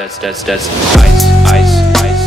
That's that's that's ice, ice, ice,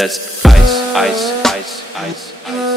That's ice, ice, ice, ice, ice.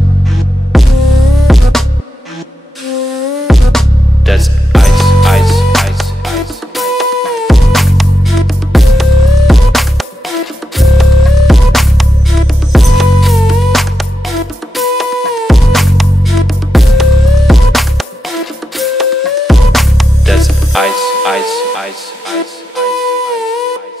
Ice, ice, ice, ice, ice.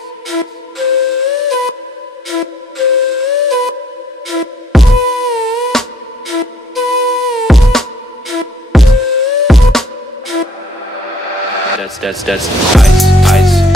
That's that's that's ice, ice.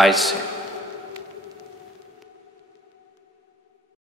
Ice,